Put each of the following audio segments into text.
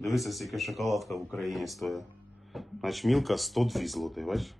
Дивися, скільки шоколадка в Україні стоїть. Значить, мілка 102 злотих, бачиш?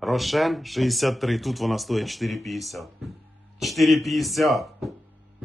Рошен 63, тут вона стоїть 4,50. 4,50.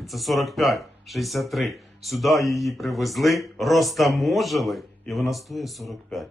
Це 45, 63. Сюди її привезли, розтаможили, і вона стоїть 45.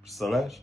Представляєш?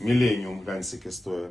Міленіум гансики стоїть.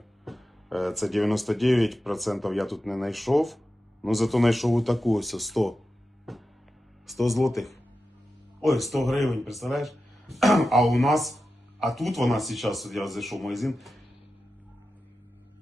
Е, Це 99%, я тут не знайшов. Ну зато знайшов таку ось 100. 100 злотих. Ой, 100 гривень, представляєш? А у нас, а тут вона зараз, я зайшов в магазин,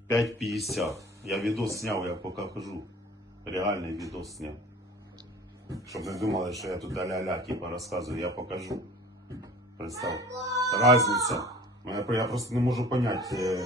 5,50. Я відос зняв, я покажу. Реальний відос зняв. Щоб не думали, що я тут ля-ля, типа розказую, я покажу. Представ. Разниця. Ну, Я, я просто не можу поняти, е,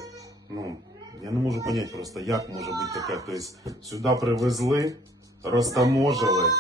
ну, я не можу поняти просто, як може бути таке. Тобто сюди привезли, розтаможили,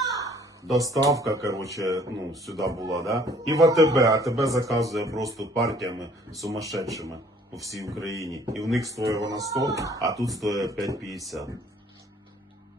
доставка, короче, ну, сюди була, да? І в АТБ, АТБ заказує просто партіями сумасшедшими по всій Україні. І в них стоїть вона 100, а тут стоїть 5,50.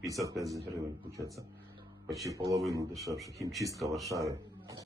55 гривень, виходить. Почти половину дешевше. Хімчистка в Варшаві.